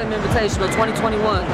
FM Invitational 2021.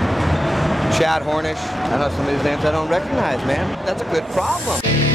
Chad Hornish. I know some of these names I don't recognize, man. That's a good problem.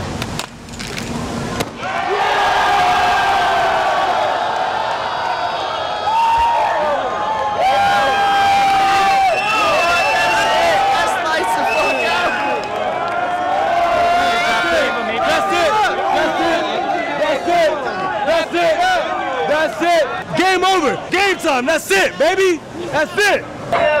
Game time. That's it, baby. That's it.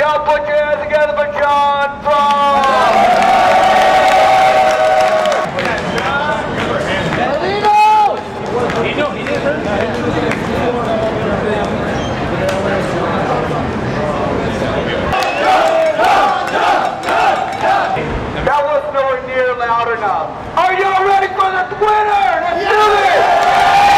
Y'all put your hands together for John Brown.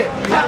Yeah.